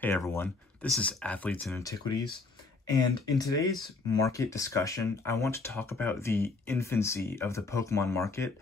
Hey everyone, this is Athletes and Antiquities, and in today's market discussion, I want to talk about the infancy of the Pokemon market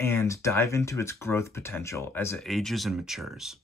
and dive into its growth potential as it ages and matures.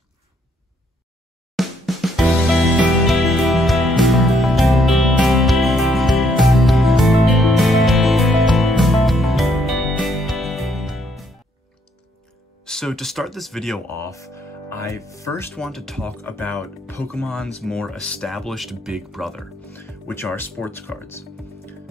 So to start this video off, I first want to talk about Pokemon's more established big brother, which are sports cards.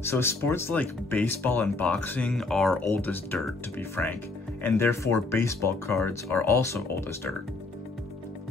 So sports like baseball and boxing are old as dirt, to be frank, and therefore baseball cards are also old as dirt.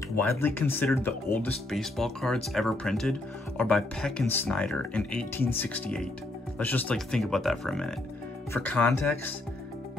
Widely considered the oldest baseball cards ever printed are by Peck and Snyder in 1868. Let's just like think about that for a minute. For context,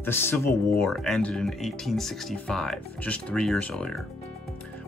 the Civil War ended in 1865, just three years earlier.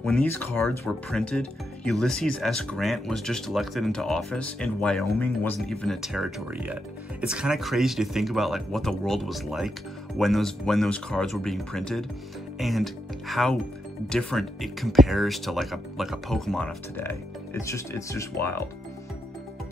When these cards were printed, Ulysses S. Grant was just elected into office and Wyoming wasn't even a territory yet. It's kind of crazy to think about like what the world was like when those when those cards were being printed and how different it compares to like a like a Pokemon of today. It's just it's just wild.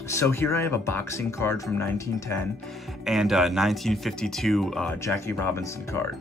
So here I have a boxing card from 1910 and a 1952 uh, Jackie Robinson card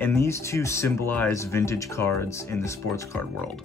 and these two symbolize vintage cards in the sports card world.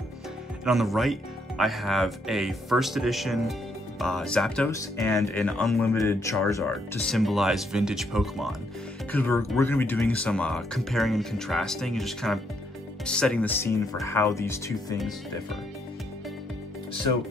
And on the right, I have a first edition uh, Zapdos and an unlimited Charizard to symbolize vintage Pokemon. Because we're, we're going to be doing some uh, comparing and contrasting and just kind of setting the scene for how these two things differ. So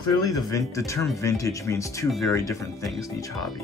clearly the, the term vintage means two very different things in each hobby.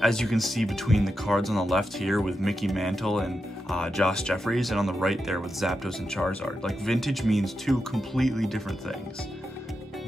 As you can see between the cards on the left here with Mickey Mantle and uh, Josh Jeffries, and on the right there with Zapdos and Charizard. Like, vintage means two completely different things.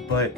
But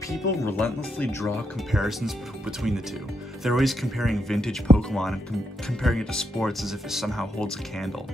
people relentlessly draw comparisons between the two. They're always comparing vintage Pokemon and com comparing it to sports as if it somehow holds a candle.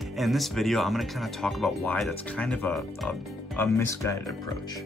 And in this video, I'm going to kind of talk about why that's kind of a, a, a misguided approach.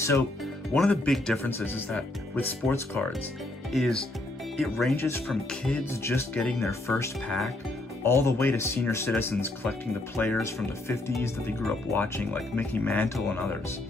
So, one of the big differences is that with sports cards is it ranges from kids just getting their first pack all the way to senior citizens collecting the players from the 50s that they grew up watching, like Mickey Mantle and others.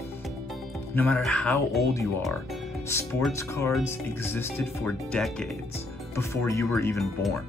No matter how old you are, sports cards existed for decades before you were even born.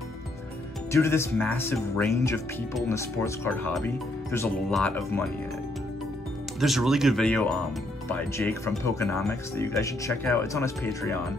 Due to this massive range of people in the sports card hobby, there's a lot of money in it. There's a really good video um, by Jake from Pokenomics that you guys should check out. It's on his Patreon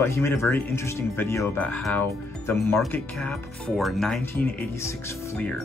but he made a very interesting video about how the market cap for 1986 Fleer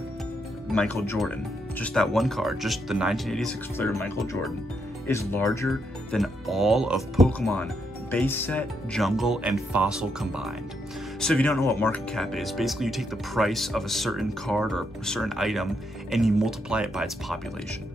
Michael Jordan, just that one card, just the 1986 Fleer Michael Jordan, is larger than all of Pokemon base set, jungle, and fossil combined. So if you don't know what market cap is, basically you take the price of a certain card or a certain item and you multiply it by its population.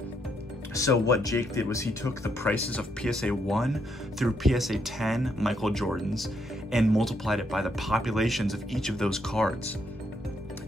So what Jake did was he took the prices of PSA 1 through PSA 10 Michael Jordans and multiplied it by the populations of each of those cards.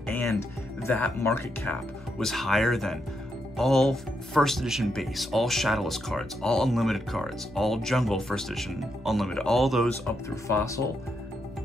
And that market cap was higher than all first edition base, all shadowless cards, all unlimited cards, all jungle first edition unlimited, all those up through fossil,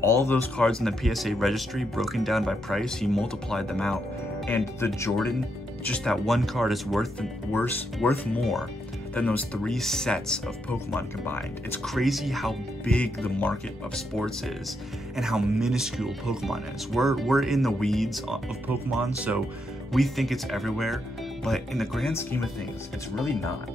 all those cards in the PSA registry broken down by price, he multiplied them out. And the Jordan just that one card is worth worse worth more than those three sets of Pokemon combined. It's crazy how big the market of sports is and how minuscule Pokemon is. We're we're in the weeds of Pokemon, so we think it's everywhere, but in the grand scheme of things, it's really not.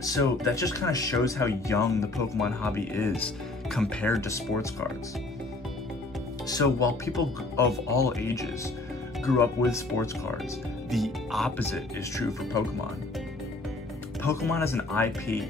So that just kind of shows how young the Pokemon hobby is compared to sports cards. So while people of all ages grew up with sports cards, the opposite is true for Pokemon. Pokemon as an IP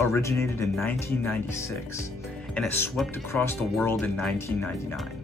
originated in 1996 and it swept across the world in 1999.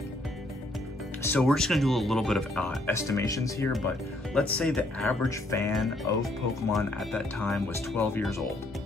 So we're just going to do a little bit of uh, estimations here, but let's say the average fan of Pokemon at that time was 12 years old.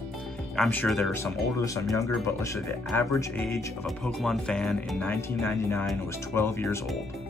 I'm sure there are some older, some younger, but let's say the average age of a Pokemon fan in 1999 was 12 years old.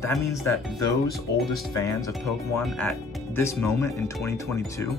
That means that those oldest fans of Pokemon at this moment in 2022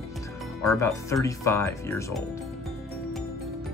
are about 35 years old.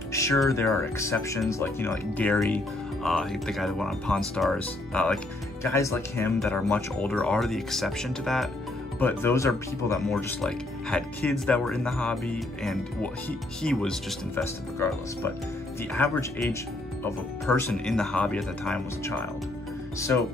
Sure, there are exceptions like, you know, like Gary, uh, the guy that went on Pawn Stars, uh, like guys like him that are much older are the exception to that, but those are people that more just like had kids that were in the hobby and well he he was just invested regardless but the average age of a person in the hobby at the time was a child so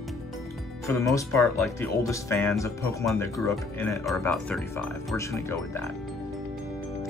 for the most part like the oldest fans of pokemon that grew up in it are about 35 we're just to go with that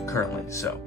currently so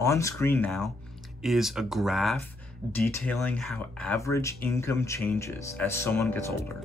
on screen now is a graph detailing how average income changes as someone gets older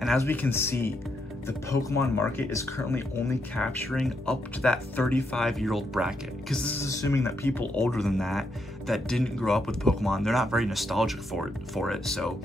and as we can see the Pokemon market is currently only capturing up to that 35 year old bracket. Because this is assuming that people older than that, that didn't grow up with Pokemon, they're not very nostalgic for it, for it. So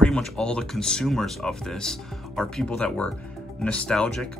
pretty much all the consumers of this are people that were nostalgic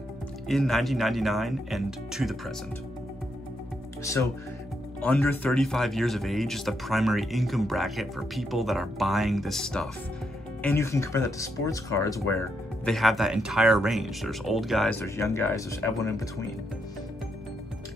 in 1999 and to the present. So under 35 years of age is the primary income bracket for people that are buying this stuff. And you can compare that to sports cards where they have that entire range. There's old guys, there's young guys, there's everyone in between.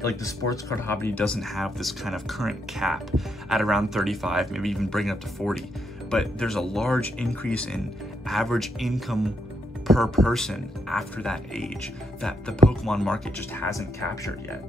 Like the sports card hobby doesn't have this kind of current cap at around 35, maybe even bring it up to 40. But there's a large increase in average income per person after that age that the Pokemon market just hasn't captured yet.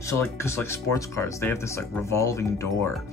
So like, cause like sports cards, they have this like revolving door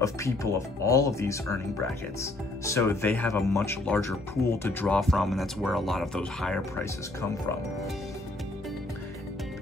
of people of all of these earning brackets. So they have a much larger pool to draw from, and that's where a lot of those higher prices come from.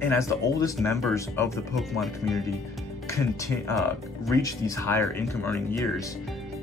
And as the oldest members of the Pokemon community uh, reach these higher income earning years,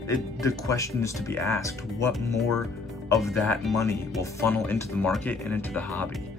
it, the question is to be asked what more of that money will funnel into the market and into the hobby?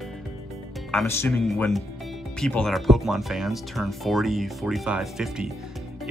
I'm assuming when people that are Pokemon fans turn 40, 45, 50,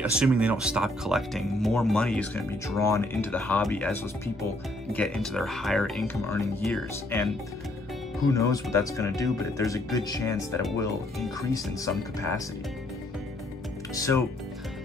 assuming they don't stop collecting, more money is going to be drawn into the hobby as those people get into their higher income earning years. And who knows what that's going to do, but there's a good chance that it will increase in some capacity. So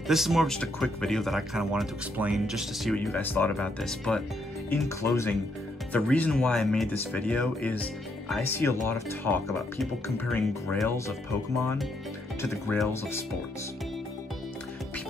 this is more of just a quick video that I kind of wanted to explain just to see what you guys thought about this. But in closing, the reason why I made this video is I see a lot of talk about people comparing grails of Pokemon to the grails of sports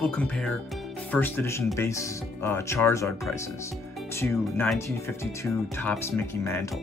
people compare first edition base uh, Charizard prices to 1952 Topps Mickey Mantle.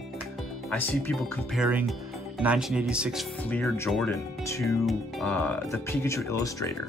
I see people comparing 1986 Fleer Jordan to uh, the Pikachu Illustrator.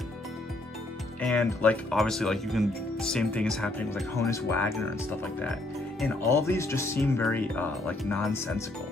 And like, obviously, like you can, same thing is happening with like Honus Wagner and stuff like that. And all of these just seem very uh, like nonsensical.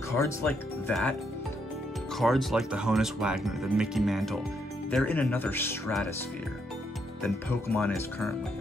Cards like that, cards like the Honus Wagner, the Mickey Mantle, they're in another stratosphere than Pokemon is currently.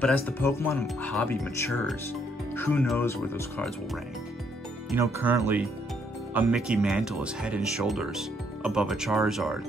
But as the Pokemon hobby matures, who knows where those cards will rank? You know, currently, a Mickey Mantle is head and shoulders above a Charizard,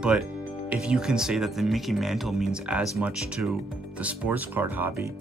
but if you can say that the Mickey Mantle means as much to the sports card hobby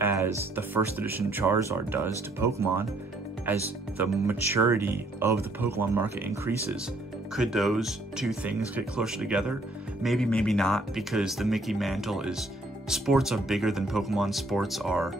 as the first edition Charizard does to Pokemon, as the maturity of the Pokemon market increases, could those two things get closer together? Maybe, maybe not, because the Mickey Mantle is sports are bigger than Pokemon. Sports are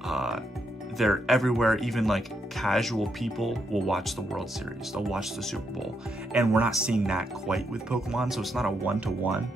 uh, they're everywhere. Even like casual people will watch the World Series. They'll watch the Super Bowl, and we're not seeing that quite with Pokemon. So it's not a one to one.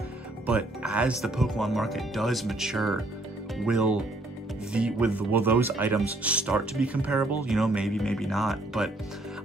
But as the Pokemon market does mature, will the with will those items start to be comparable? You know, maybe, maybe not. But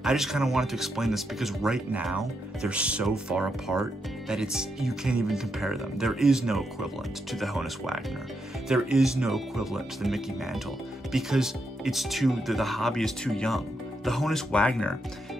I just kind of wanted to explain this because right now they're so far apart that it's you can't even compare them. There is no equivalent to the Honus Wagner. There is no equivalent to the Mickey Mantle because it's too the, the hobby is too young. The Honus Wagner,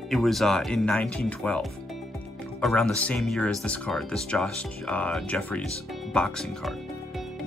it was uh, in 1912, around the same year as this card, this Josh uh, Jeffries boxing card.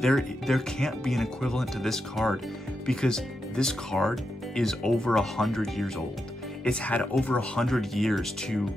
There, there can't be an equivalent to this card because this card is over a hundred years old it's had over a hundred years to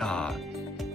uh,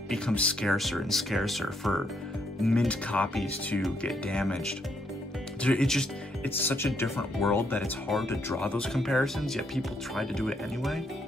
become scarcer and scarcer for mint copies to get damaged. It just it's such a different world that it's hard to draw those comparisons. Yet people try to do it anyway,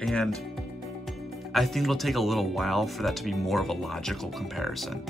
and I think it'll take a little while for that to be more of a logical comparison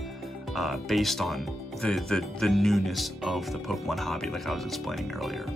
uh, based on the, the the newness of the Pokemon hobby, like I was explaining earlier.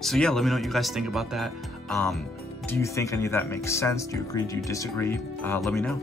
So yeah, let me know what you guys think about that. Um, do you think any of that makes sense? Do you agree? Do you disagree? Uh, let me know.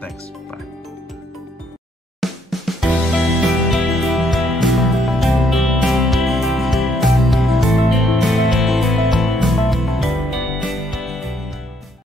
Thanks. Bye.